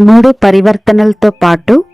మూడు పరివర్తనలతో పాటు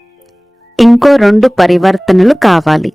ఇంకో రెండు పరివర్తనలు కావాలి.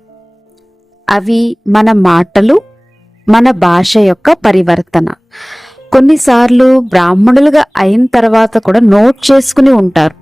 అవి మన మాటలు మన భాష యొక్క పరివర్తన. కొన్నిసార్లు బ్రాహ్మణులుగా అయిన తర్వాత కూడా నోట్ చేసుకుని ఉంటారు.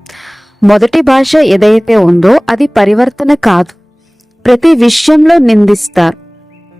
మొదటి భాష ఏదైతే ఉందో అది పరివర్తన కాదు. ప్రతి విషయంలో నిందిస్తారు.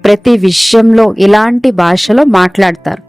ప్రతి విషయంలో ఇలాంటి భాషలో మాట్లాడతారు.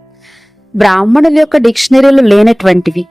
బ్రాహ్మణుల యొక్క డిక్షనరీలు లేనటువంటివి.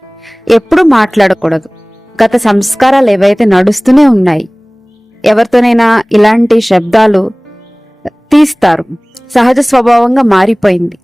ఎప్పుడు మాట్లాడకూడదు. గత సంస్కారాలు ఏవైతే నడుస్తూనే ఉన్నాయి ఎవరితోనైనా ఇలాంటి శబ్దాలు తీస్తారు. సహజ స్వభావంగా మారిపోయింది.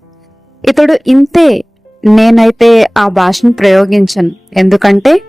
ఇతడు ఇంతే నేనైతే ఆ భాషను ప్రయోగించను. ఎందుకంటే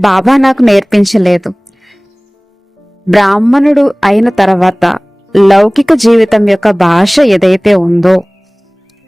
బాబా నాకు నేర్పించలేదు. బ్రాహ్మణుడు అయిన తర్వాత లౌకిక జీవితం యొక్క భాష ఏదైతే ఉందో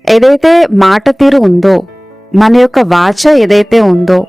ఏదైతే మాట తీరు ఉందో మన యొక్క వాచ ఏదైతే ఉందో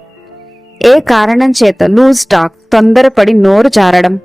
ఏ కారణం చేత లూజ్ టాక్ తొందరపడి నోరు జారడం?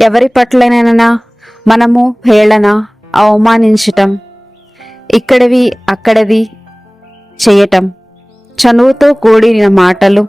ఎవరి పట్లనైనా మనము హేళన అవమానించటం ఇక్కడవి అక్కడవి చేయటం చనువుతో కూడిన మాటలు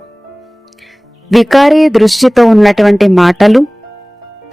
వికారీ దృష్టితో ఉన్నటువంటి మాటలు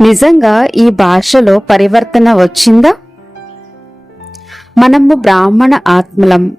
నిజంగా ఈ భాషలో పరివర్తన వచ్చిందా? మనము బ్రాహ్మణ ఆత్మలం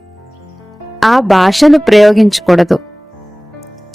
ఆ భాషను ప్రయోగించకూడదు.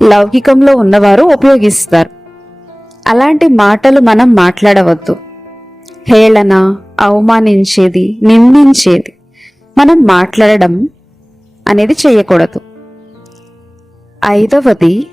లౌకికంలో ఉన్నవారు ఉపయోగిస్తారు. అలాంటి మాటలు మనం మాట్లాడవద్దు. హేళన అవమానించేది నిందించేది మనం మాట్లాడడం అనేది చేయకూడదు. ఐదవది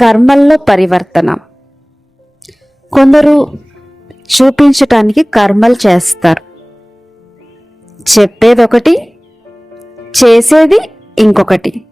కర్మల్లో పరివర్తన. కొందరు చూపించటానికి కర్మలు చేస్తారు. చెప్పేదొకటి చేసేది ఇంకొకటి.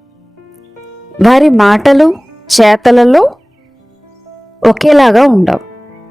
వారి మాటలు చేతలలో ఒకేలాగా ఉండవు.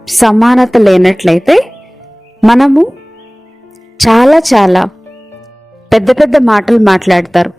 సమానత లేనట్లయితే మనము చాలా చాలా పెద్ద పెద్ద మాటలు మాట్లాడతారు.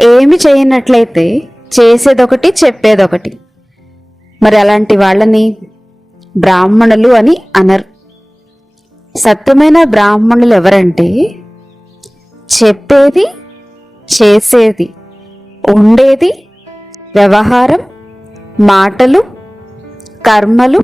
ఏమి చేయనట్లయితే చేసేదొకటి చెప్పేదొకటి. మరి అలాంటి వాళ్ళని బ్రాహ్మణులు అని అనరు. సత్యమైన బ్రాహ్మణులు ఎవరంటే చెప్పేది చేసేది ఉండేది వ్యవహారం మాటలు కర్మలు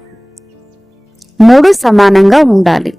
మూడు సమానంగా ఉండాలి.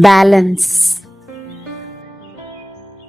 బ్యాలెన్స్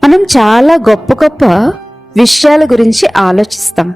మనం చాలా గొప్ప గొప్ప విషయాల గురించి ఆలోచిస్తాం.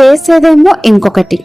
చేసేదేమో ఇంకొకటి.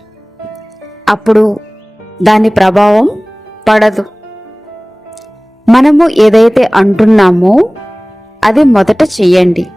అప్పుడు దాని ప్రభావం పడదు. మనము ఏదైతే అంటున్నామో అది మొదట చెయ్యండి.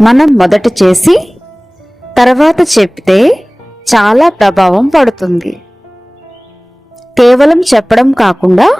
మనం మొదట చేసి తర్వాత చెప్తే చాలా ప్రభావం పడుతుంది. కేవలం చెప్పడం కాకుండా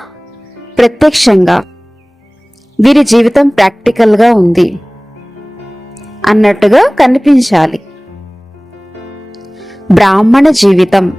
ప్రత్యక్షంగా వీరి జీవితం ప్రాక్టికల్గా ఉంది అన్నట్టుగా కనిపించాలి. బ్రాహ్మణ జీవితం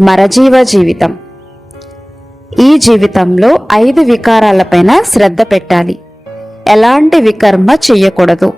మరజీవ జీవితం. ఈ జీవితంలో ఐదు వికారాలపైన శ్రద్ధ పెట్టాలి. ఎలాంటి వికర్మ చెయ్యకూడదు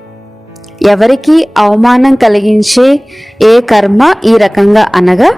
ఎవరికి అవమానం కలిగించే ఏ కర్మ ఈ రకంగా అనగా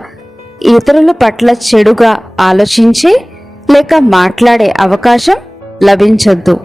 ఇతరుల పట్ల చెడుగా ఆలోచించే లేక మాట్లాడే అవకాశం లభించొద్దు.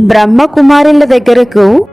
బ్రహ్మకుమారుల దగ్గరకు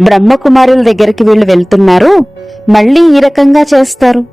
బ్రహ్మకుమారుల దగ్గరికి వీళ్ళు వెళ్తున్నారు మళ్ళీ ఈ రకంగా చేస్తారు.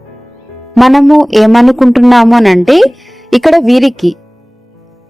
మనము ఏమనుకుంటున్నాము అని అంటే ఇక్కడ వీరికి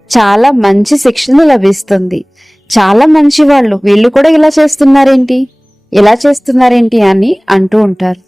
చాలా మంచి శిక్షణ లభిస్తుంది. చాలా మంచి వాళ్ళు వీళ్ళు కూడా ఇలా చేస్తున్నారేంటి? ఇలా చేస్తున్నారేంటి అని అంటూ ఉంటారు.